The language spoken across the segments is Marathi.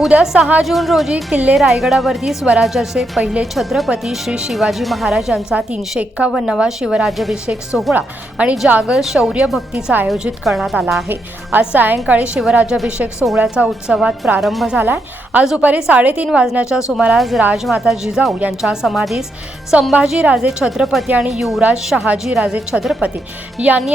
उद्या सहा जून रोजी किल्ले रायगडावरती स्वराज्याचे पहिले छत्रपती श्री शिवाजी महाराज यांचा तीनशे एक्कावन्नावा शिवराज्याभिषेक सोहळा आणि जागर शौर्य भक्तीचा आयोजित करण्यात आला आहे. आज सायंकाळी शिवराज्याभिषेक सोहळ्याचा उत्सवात प्रारंभ झाला आहे आज दुपारी साडेतीन वाजण्याच्या सुमारास राजमाता जिजाऊ यांच्या समाधीस संभाजीराजे छत्रपती आणि युवराज शहाजीराजे छत्रपती यांनी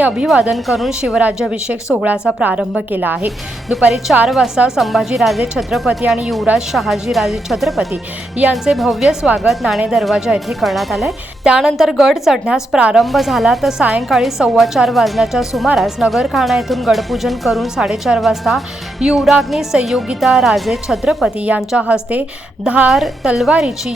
अभिवादन करून शिवराज्याभिषेक सोहळ्याचा प्रारंभ केला आहे. दुपारी चार वाजता संभाजीराजे छत्रपती छत्रपती आणि युवराज शहाजी राजे छत्रपती यांचे भव्य स्वागत नाणे दरवाजा येथे करण्यात आले त्यानंतर गड चढण्यास प्रारंभ झाला तर सायंकाळी सव्वा चार वाजण्याच्या सुमारास नगरखाना येथून गडपूजन करून साडेचार वाजता युवराग्नी संयोगिता राजे छत्रपती यांच्या हस्ते धार तलवारीची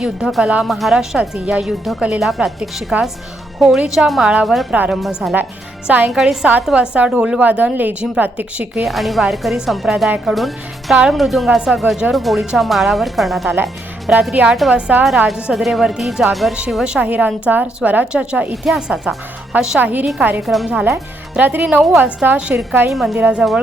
युद्धकला महाराष्ट्राची या युद्धकलेला प्रात्यक्षिकास होळीच्या माळावर प्रारंभ झालाय. सायंकाळी सात वाजता ढोलवादन लेझिम प्रात्यक्षिके आणि वारकरी संप्रदायाकडून टाळ मृदुंगाचा गजर होळीच्या माळावर करण्यात आलाय. रात्री आठ वाजता राजसदरेवरती जागर शिवशाहिरांचा स्वराज्याच्या इतिहासाचा हा शाहिरी कार्यक्रम झालाय. रात्री नऊ वाजता शिरकाई मंदिराजवळ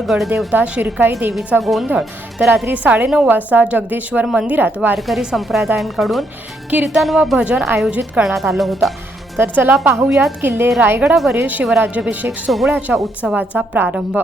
गडदेवता शिरकाई देवीचा गोंधळ तर रात्री साडेनऊ वाजता जगदीश्वर मंदिरात वारकरी संप्रदायांकडून कीर्तन व भजन आयोजित करण्यात आलं होतं. तर चला पाहूयात किल्ले रायगडावरील शिवराज्याभिषेक सोहळ्याच्या उत्सवाचा प्रारंभ.